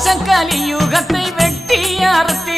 பாசக்கலி யுகத்தை வெட்டி அறுத்தி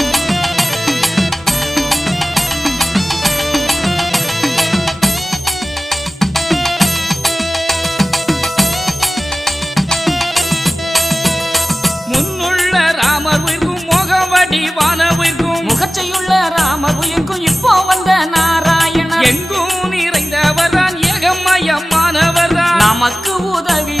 வந்த நாராயணன். எங்கும் நிறைந்தவர்தான் ஏகமயமானவர்தான். நமக்கு உதவி